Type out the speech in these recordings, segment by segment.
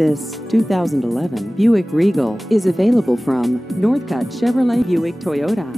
This 2011 Buick Regal is available from Northcutt Chevrolet Buick Toyota.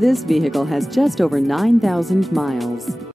This vehicle has just over 9,000 miles.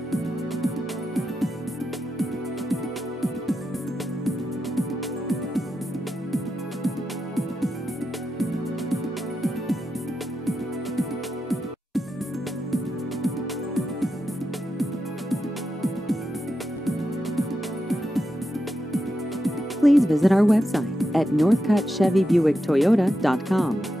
Please visit our website at northcuttchevybuicktoyota.com.